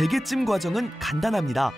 대게찜 과정은 간단합니다.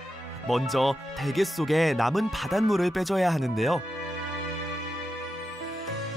먼저 대게 속에 남은 바닷물을 빼줘야 하는데요.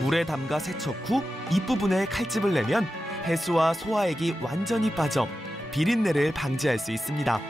물에 담가 세척 후 잎부분에 칼집을 내면 해수와 소화액이 완전히 빠져 비린내를 방지할 수 있습니다.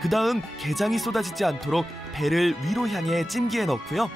그 다음 게장이 쏟아지지 않도록 배를 위로 향해 찜기에 넣고요.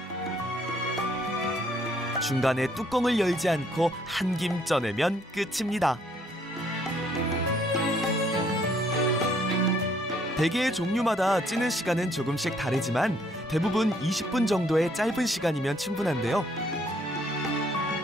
중간에 뚜껑을 열지 않고 한 김 쪄내면 끝입니다. 대게의 종류마다 찌는 시간은 조금씩 다르지만 대부분 20분 정도의 짧은 시간이면 충분한데요.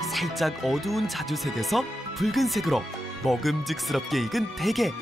살짝 어두운 자주색에서 붉은색으로 먹음직스럽게 익은 대게.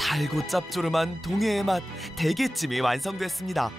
달고 짭조름한 동해의 맛 대게찜이 완성됐습니다.